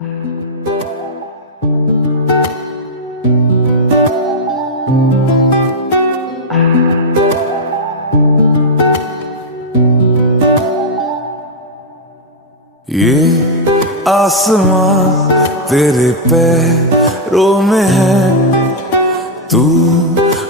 ये आसमां तेरे पैरों में है। तू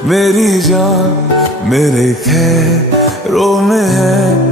मेरी जान मेरे खैरों में है।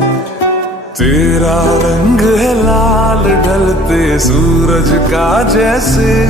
तेरा रंग है लाल, ढलते सूरज का जैसे।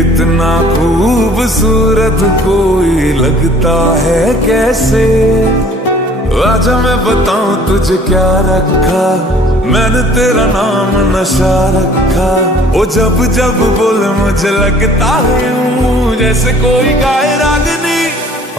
इतना खूबसूरत कोई लगता है कैसे? आजा मैं बताऊँ तुझे क्या रखा? मैंने तेरा नाम नशा रखा। ओ जब जब बोल मुझे लगता है जैसे कोई गाय रागनी।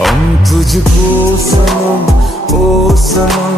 हम तुझको सनम ओ सनम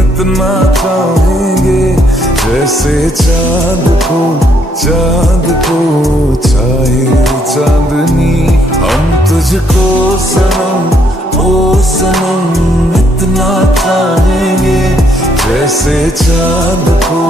इतना चाहेंगे, जैसे चाँद को चाँद को चाहे चांदनी हम तुझको सनम, ओ सनम इतना चाहेंगे, जैसे चाँद को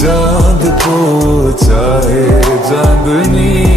चाँद को चाहे चांदनी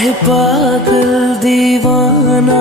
चाहे पागल दीवाना,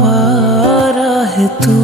वारा है तू।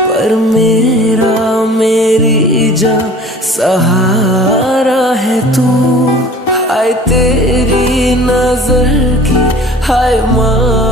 पर मेरा, मेरी जा सहारा है तू। हाय तेरी नज़र की, हाय मारी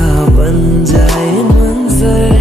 ऐसा बन जाए मंजर,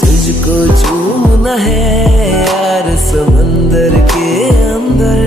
तुझको चूमना है यार समंदर के अंदर।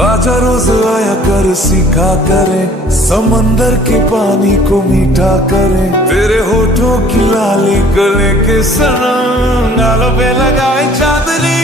आजा रोज आया कर, सीखा करें, समंदर के पानी को मीठा करें। तेरे होठों की लाली गले के सनम गालों पे लगाए चांदनी।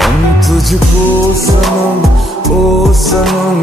हम तुझको सनम, ओ सनम,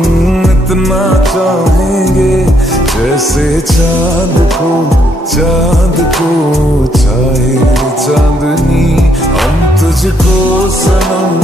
इतना चाहेंगे जैसे चाँद को चाँद को चाहे चांदनी। हम तुझको सनम,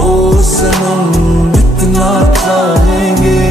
ओ सनम, इतना चाहेंगे।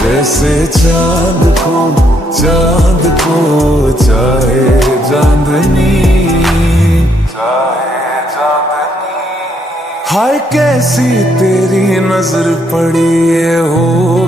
जैसे चाँद को चाँद को चाहे चांदनी। चाहे चांदनी। हाय, कैसी तेरी नज़र पड़ी हो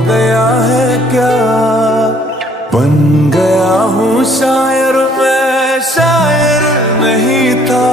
गया है क्या? शायर मैं शायर नहीं था।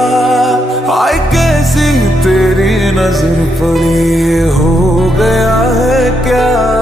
आय कैसी तेरी नज़र पड़ी हो गया है क्या?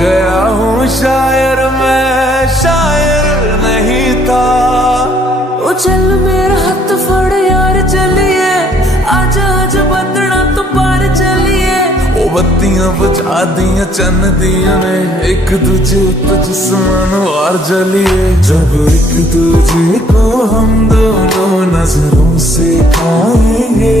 बत्तियाँ बुझा दिया, चन दिया ने। एक दूजे तो जिसमान वार जलिए। जब एक दूजे को हम दोनों नज़रों से खाएँगे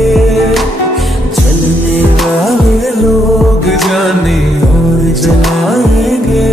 चलने वाले लोग जाने और जलाएँगे।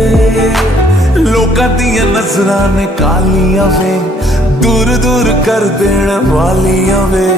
लोका दिया नजरां ने कालियाँ वे, दूर दूर कर देने वालियाँ वे।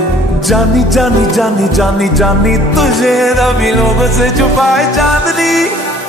जानी जानी जानी जानी जानी तुझे रवि लोगों से छुपाए चांदनी।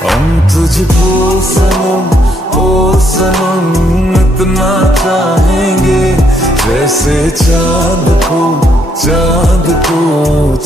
हम तुझको सनम, ओ सनम, इतना चाहेंगे। जैसे चाँद को चाँद को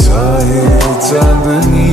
चाहे चांदनी।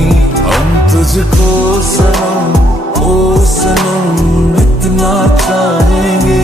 हम तुझको सनम, ओ सनम, इतना चाहेंगे।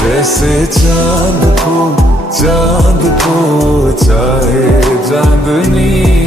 जैसे चाँद को चाँद को चाहे चांदनी